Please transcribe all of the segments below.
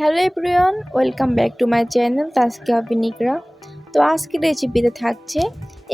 Hello everyone welcome back to my channel Taskia অভিনিকরা তো আজকের রেসিপিতে থাকছে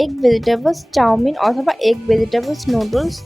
এগ ভেজিটেবলস চাউমিন অথবা এগ ভেজিটেবলস নুডলস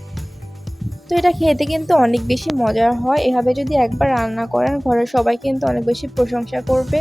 তো এটা খেতে কিন্তু অনেক বেশি মজার হয়, এভাবে যদি একবার রান্না করেন, ঘরের সবাই কিন্তু অনেক বেশি প্রশংসা করবে।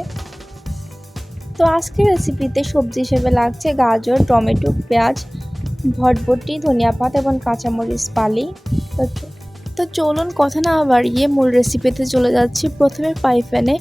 তো আজকের রেসিপিতে সবজি হিসেবে লাগছে গাজর, টমেটো, পেঁয়াজ ভটভটি ধনিয়া পাতা এবং কাঁচামরিচ পালি তো চলুন কথা না বাড়িয়ে মূল রেসিপিতে চলে যাচ্ছি। প্রথমে পাই প্যানে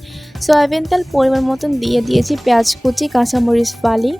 সয়াবিন তেল পরিমাণ মতন দিয়ে দিয়েছি পেঁয়াজ কুচি, কাঁচামরিচ পালি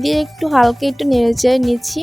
দিয়ে একটু হালকা একটু নেড়ে চেড়ে নিচ্ছি।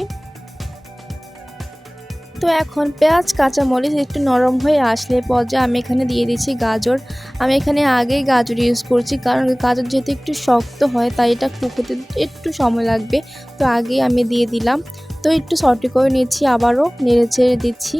তো এখন পেঁয়াজ, কাঁচামরিচ একটু নরম হয়ে আসলে পর্যায়ে আমি এখানে দিয়ে দিচ্ছি গাজর। আমি এখানে আগেই গাজর ইউজ করছি কারণ গাজর যেহেতু একটু শক্ত হয় তাই এটা কুকুতে একটু সময় লাগবে। তো আগেই আমি দিয়ে দিলাম। তো একটু সটি করে নিচ্ছি, আবারও নেড়ে চেড়ে দিচ্ছি।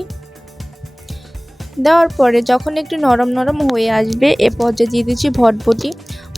দেওয়ার পরে যখন একটু নরম নরম হয়ে আসবে, এ পর্যায়ে দিয়ে দিচ্ছি ভটভটি।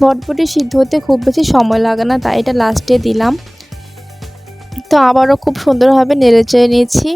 ভটভটি সিদ্ধ হতে খুব বেশি সময় লাগে না, তাই এটা লাস্টে দিলাম। তো আবারও খুব সুন্দরভাবে নেড়ে চেড়ে নিয়েছি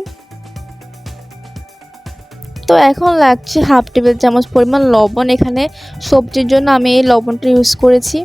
তো এখন লাগছে হাফ টেবিল চামচ পরিমাণ লবণ। এখানে সবজির জন্য আমি এই লবণটা ইউজ করেছি।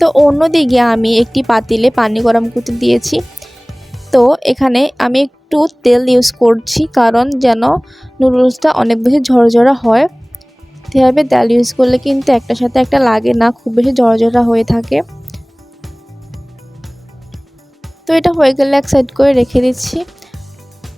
তো অন্যদিকে আমি একটি পাতিলে পানি গরম করতে দিয়েছি। তো এখানে আমি একটু তেল ইউজ করছি, কারণ যেন নুডলসটা অনেক বেশি ঝরঝরা হয়। এভাবে তেল ইউজ করলে কিন্তু একটার সাথে একটা লাগে না, খুব বেশি ঝরঝরা হয়ে থাকে। তো এটা হয়ে গেলে এক সাইড করে রেখে দিচ্ছি।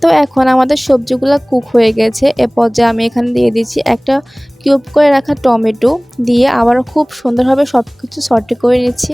তো এখন আমাদের সবজিগুলো কুক হয়ে গেছে। এ পর্যায়ে আমি এখানে দিয়ে দিচ্ছি একটা কিউব করে রাখা টমেটো দিয়ে আবারও খুব সুন্দরভাবে সব কিছু সর্টে করে নিচ্ছি।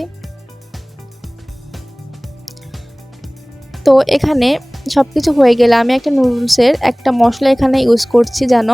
তো এখানে সব কিছু হয়ে গেলে আমি একটা নুডলসের একটা মশলা এখানে ইউজ করছি যেন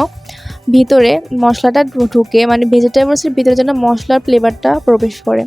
ভিতরে মশলাটা ঢুকে মানে ভেজিটেবলসের ভিতরে যেন মশলার ফ্লেভারটা প্রবেশ করে।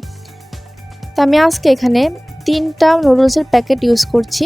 তো আমি আজকে এখানে তিনটা নুডলসের প্যাকেট ইউজ করছি।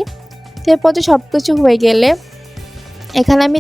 এরপর যে সব কিছু হয়ে গেলে এখানে আমি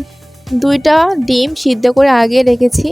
দুইটা ডিম সিদ্ধ করে আগে রেখেছি।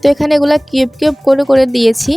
তো এখানে এগুলো কিউব কিউব করে করে দিয়েছি।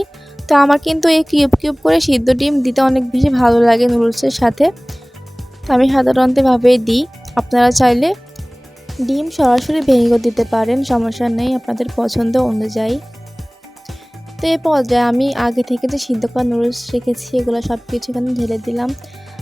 তো আমার কিন্তু এই কিউব কিউব করে সিদ্ধ ডিম দিতে অনেক বেশি ভালো লাগে নুডলসের সাথে। আমি সাধারণত এভাবেই দিই। আপনারা চাইলে ডিম সরাসরি ভেঙেও দিতে পারেন, সমস্যা নেই, আপনাদের পছন্দ অনুযায়ী। তো এই পর্যায়ে আমি আগে থেকে যে সিদ্ধ করা নুডলস রেখেছি, এগুলো সব কিছু এখানে ঢেলে দিলাম।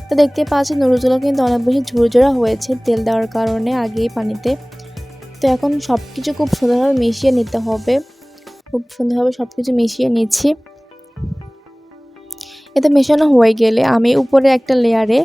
তো দেখতে পাচ্ছি নুডলসগুলো কিন্তু অনেক বেশি ঝুরঝোরা হয়েছে তেল দেওয়ার কারণে আগেই পানিতে। তো এখন সব কিছু খুব সুন্দরভাবে মিশিয়ে নিতে হবে। খুব সুন্দরভাবে সব কিছু মিশিয়ে নিচ্ছি। এতে মেশানো হয়ে গেলে আমি উপরে একটা লেয়ারে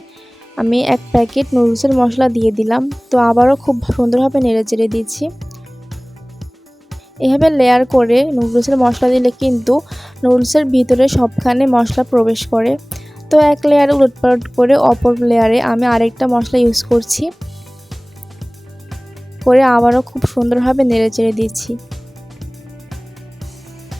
আমি এক প্যাকেট নুডলসের মশলা দিয়ে দিলাম। তো আবারও খুব সুন্দরভাবে নেড়ে চেড়ে দিচ্ছি। এভাবে লেয়ার করে নুডলসের মশলা দিলে কিন্তু নুডলসের ভিতরে সবখানে মশলা প্রবেশ করে। তো এক লেয়ারে উলটপালট করে অপর লেয়ারে আমি আরেকটা মশলা ইউজ করছি। করে আবারও খুব সুন্দরভাবে নেড়ে চেড়ে দিচ্ছি।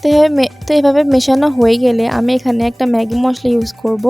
তো এভাবে তো এভাবে মেশানো হয়ে গেলে আমি এখানে একটা ম্যাগি মশলা ইউজ করব।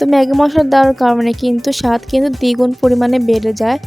তো ম্যাগি মশলা দেওয়ার কারণে কিন্তু স্বাদ কিন্তু দ্বিগুণ পরিমাণে বেড়ে যায়।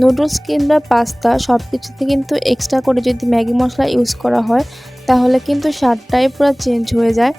নুডলস কিংবা পাস্তা সব কিছুতে কিন্তু এক্সট্রা করে যদি ম্যাগি মশলা ইউজ করা হয়, তাহলে কিন্তু স্বাদটাই পুরো চেঞ্জ হয়ে যায়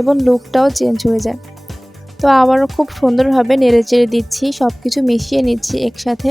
এবং লুকটাও চেঞ্জ হয়ে যায়। তো আবারও খুব সুন্দরভাবে নেড়ে চেড়ে দিচ্ছি সব কিছু মিশিয়ে নিচ্ছি একসাথে।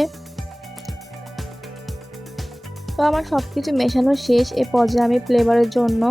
তো আমার সব কিছু মেশানো শেষ, এ পর্যায়ে আমি ফ্লেভারের জন্য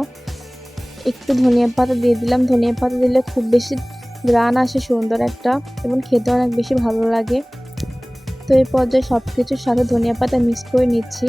একটু ধনিয়া পাতা দিয়ে দিলাম। ধনিয়া পাতা দিলে খুব বেশি গ্রান আসে সুন্দর একটা এবং খেতে অনেক বেশি ভালো লাগে। তো এই পর্যায়ে সব কিছুর সাথে ধনিয়া পাতা মিক্স করে নিচ্ছি।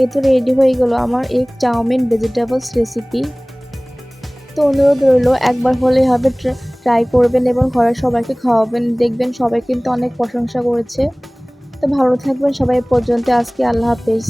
এ তো রেডি হয়ে গেল আমার এক চাউমিন ভেজিটেবলস রেসিপি তো অনুরোধ রইল, একবার হলেই হবে ট্রাই করবেন এবং ঘরের সবাইকে খাওয়াবেন। দেখবেন সবাই কিন্তু অনেক প্রশংসা করেছে। তো ভালো থাকবেন সবাই পর্যন্ত। আজকে আল্লাহ হাফেজ।